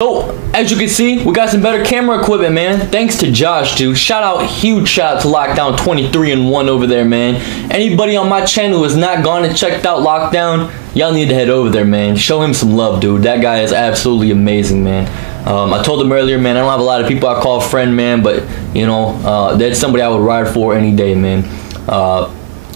So, as you can see, we got some better camera equipment, man. Thanks to Josh, dude. Shout out, huge shout out to Lockdown 23 and 1 over there, man. Anybody on my channel who has not gone and checked out Lockdown, y'all need to head over there, man. Show him some love, dude. That guy is absolutely amazing, man. Um, I told him earlier, man, I don't have a lot of people I call friend, man, but, you know, uh, that's somebody I would ride for any day, man. Uh,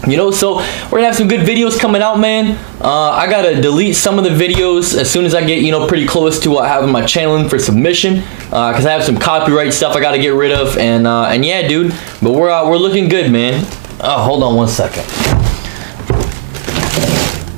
you know, so we're gonna have some good videos coming out, man. Uh, I gotta delete some of the videos as soon as I get, you know, pretty close to uh, having my channel for submission, uh, cause I have some copyright stuff I gotta get rid of, and uh, and yeah, dude. But we're uh, we're looking good, man. Oh, hold on one second.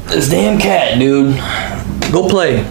This damn cat, dude. Go play,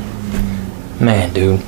man, dude.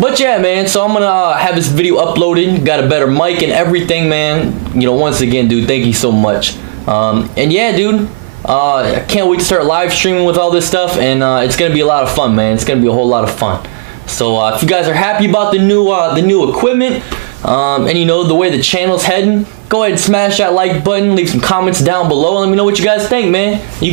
But yeah, man, so I'm gonna uh, have this video uploaded. Got a better mic and everything, man. You know, once again, dude, thank you so much. Um, and yeah, dude, uh, I can't wait to start live streaming with all this stuff, and uh, it's gonna be a lot of fun, man. It's gonna be a whole lot of fun. So uh, if you guys are happy about the new uh, the new equipment, um, and you know the way the channel's heading, go ahead and smash that like button, leave some comments down below, and let me know what you guys think, man. You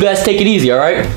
guys take it easy, all right?